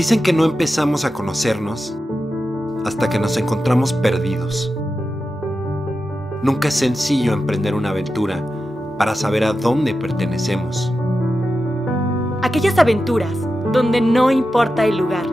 Dicen que no empezamos a conocernos hasta que nos encontramos perdidos. Nunca es sencillo emprender una aventura para saber a dónde pertenecemos. Aquellas aventuras donde no importa el lugar,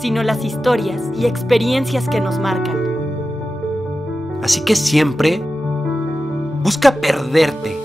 sino las historias y experiencias que nos marcan. Así que siempre busca perderte.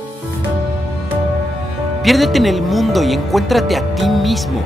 Piérdete en el mundo y encuéntrate a ti mismo.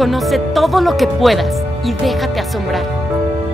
Conoce todo lo que puedas y déjate asombrar,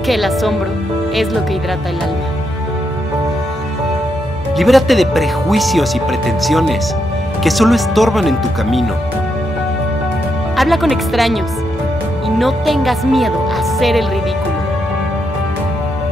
que el asombro es lo que hidrata el alma. Libérate de prejuicios y pretensiones que solo estorban en tu camino. Habla con extraños y no tengas miedo a hacer el ridículo.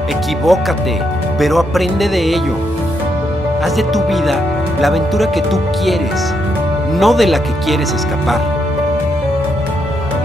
Equivócate, pero aprende de ello. Haz de tu vida la aventura que tú quieres, no de la que quieres escapar.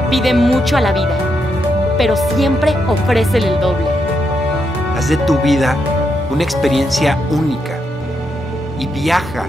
Pide mucho a la vida, pero siempre ofrécele el doble. Haz de tu vida una experiencia única y viaja.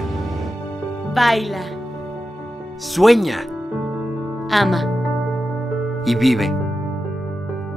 Baila. Sueña. Ama. Y vive.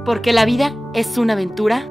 Porque la vida es una aventura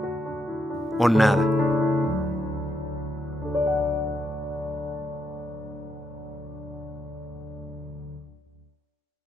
O nada.